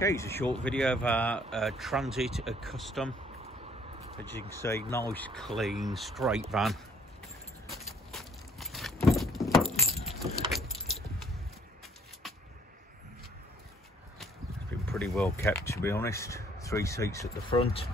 Okay, it's a short video of our uh, Transit a Custom. As you can see, nice, clean, straight van. It's been pretty well kept, to be honest. Three seats at the front,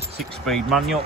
six-speed manual.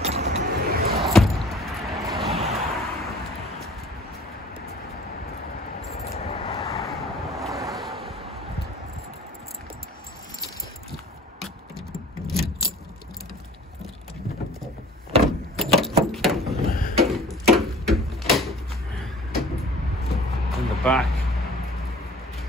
Back.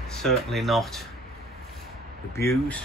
Certainly not abused.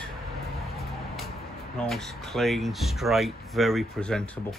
Nice clean straight very presentable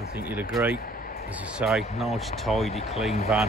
I think you'd agree. As I say nice tidy clean van.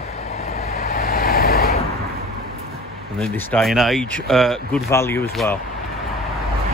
And in this day and age uh, good value as well.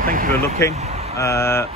Thank you for looking. Uh,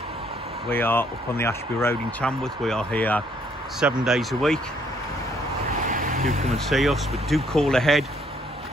we are up on the Ashby Road in Tamworth. We are here seven days a week. Do come and see us but do call ahead.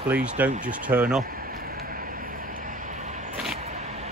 Please don't just turn up.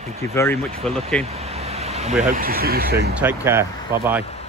Thank you very much for looking and we hope to see you soon. Take care. Bye bye